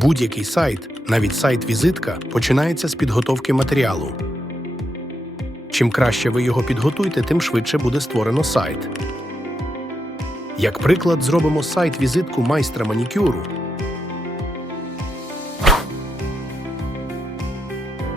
Будь-який сайт, навіть сайт-візитка, починається з підготовки матеріалу. Чим краще ви його підготуєте, тим швидше буде створено сайт. Як приклад, зробимо сайт-візитку майстра манікюру.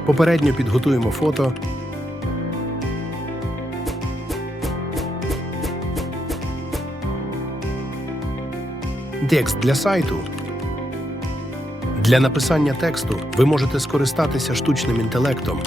Попередньо підготуємо фото. Текст для сайту. Для написання тексту ви можете скористатися штучним інтелектом.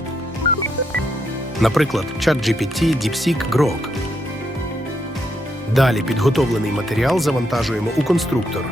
Наприклад, ChatGPT, DeepSeek, Grok. Далі підготовлений матеріал завантажуємо у конструктор.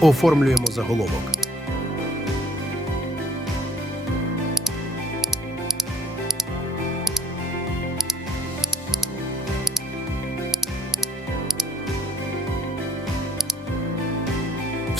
Оформлюємо заголовок.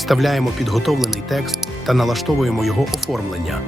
Вставляємо підготовлений текст та налаштовуємо його оформлення.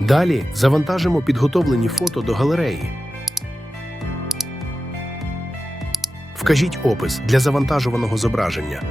Далі завантажимо підготовлені фото до галереї. Вкажіть опис для завантажуваного зображення.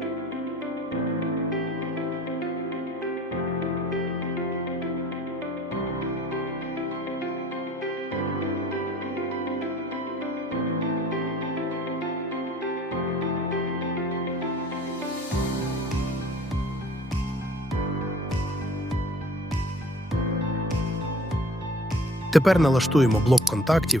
Тепер налаштуємо блок контактів.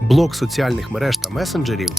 Блок соціальних мереж та месенджерів.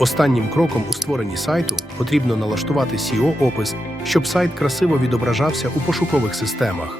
Останнім кроком у створенні сайту потрібно налаштувати SEO-опис, щоб сайт красиво відображався у пошукових системах.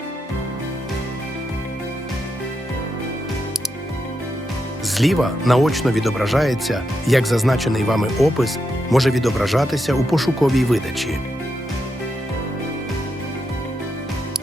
Зліва наочно відображається, як зазначений вами опис може відображатися у пошуковій видачі.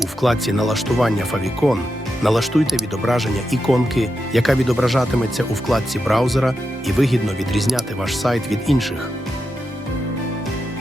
У вкладці Налаштування Favicon налаштуйте відображення іконки, яка відображатиметься у вкладці браузера і вигідно відрізняти ваш сайт від інших.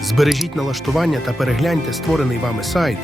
Збережіть налаштування та перегляньте створений вами сайт,